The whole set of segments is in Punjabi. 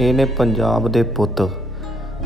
ਇਹਨੇ ਪੰਜਾਬ ਦੇ ਪੁੱਤ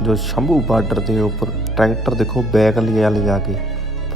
ਜੋ ਸ਼ੰਭੂ ਬਾਰਡਰ ਦੇ ਉੱਪਰ ਟਰੈਕਟਰ ਦੇਖੋ ਬੈਕ ਲਿਆ ਲਿਆ ਕੇ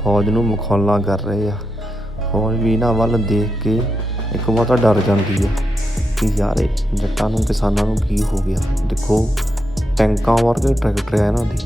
ਫੌਜ ਨੂੰ ਮਖੌਲਾਂ ਕਰ ਰਹੇ ਆ। ਫੌਜ ਵੀ ਇਹਨਾਂ ਵੱਲ ਦੇਖ ਕੇ ਇੱਕ ਬਹੁਤਾ ਡਰ ਜਾਂਦੀ ਆ ਕਿ ਯਾਰ ਇਹ ਜੱਟਾਂ ਨੂੰ, ਕਿਸਾਨਾਂ ਨੂੰ ਕੀ ਹੋ ਗਿਆ? ਦੇਖੋ, ਟੈਂਕਾਂ ਵਰਗੇ ਟਰੈਕਟਰ ਆ ਇਹਨਾਂ ਦੀ।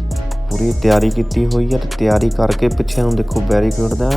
ਪੂਰੀ ਤਿਆਰੀ ਕੀਤੀ ਹੋਈ ਆ ਤੇ ਤਿਆਰੀ ਕਰਕੇ ਪਿੱਛੇ ਨੂੰ ਦੇਖੋ ਬੈਰੀਕੇਡ ਦਾ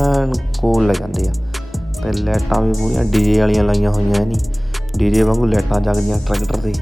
ਕੋਲ ਲੈ ਜਾਂਦੇ ਆ। ਤੇ ਲਾਈਟਾਂ ਵੀ ਪੂਰੀਆਂ ਡੀਜੇ ਵਾਲੀਆਂ ਲਾਈਆਂ ਹੋਈਆਂ ਐ ਨਹੀਂ ਡੀਜੇ ਵਾਂਗੂ ਲਾਈਟਾਂ ਜਗਦੀਆਂ ਟਰੈਕਟਰ ਤੇ।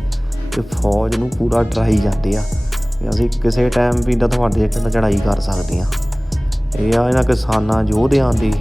ਤੇ ਫੌਜ ਨੂੰ ਪੂਰਾ ਡਰਾਈ ਜਾਂਦੇ ਆ। ਵੀ ਅਸੀਂ ਕਿਸੇ ਟਾਈਮ ਵੀ ਤਾਂ ਤੁਹਾਡੇ ਇੱਕ ਚੜਾਈ ਕਰ ਸਕਦੇ ਆ। ਇਹ ਆ ਇਹਨਾਂ ਕਿਸਾਨਾਂ ਯੋਧਿਆਂ ਦੀ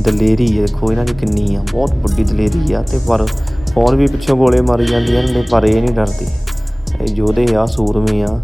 ਦਲੇਰੀ ਹੈ ਦੇਖੋ ਇਹਨਾਂ ਦੀ ਕਿੰਨੀ ਆ, ਬਹੁਤ ਵੱਡੀ ਦਲੇਰੀ ਆ ਤੇ ਪਰ ਫੌਜ ਵੀ ਪਿੱਛੋਂ ਗੋਲੇ ਮਾਰੀ ਜਾਂਦੀ ਆ ਨੇ ਪਰ ਇਹ ਨਹੀਂ ਡਰਦੇ। ਇਹ ਯੋਧੇ ਆ, ਸੂਰਮੇ ਆ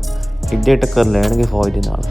ਇੱਡੇ ਟੱਕਰ ਲੈਣਗੇ ਫੌਜ ਦੇ ਨਾਲ।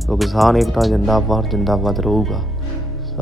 ਸੋ ਕਿਸਾਨ ਏਕਤਾ, ਜਿੰਦਾਬਾਦ ਜਿੰਦਾਬਾਦ ਰਹੂਗਾ।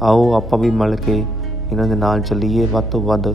ਆਓ ਆਪਾਂ ਵੀ ਮਿਲ ਕੇ ਇਹਨਾਂ ਦੇ ਨਾਲ ਚੱਲੀਏ, ਵੱਧ ਤੋਂ ਵੱਧ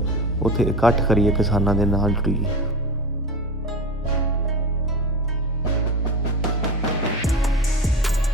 ਉੱਥੇ ਇਕੱਠ ਕਰੀਏ ਕਿਸਾਨਾਂ ਦੇ ਨਾਲ ਜੁੜੀਏ।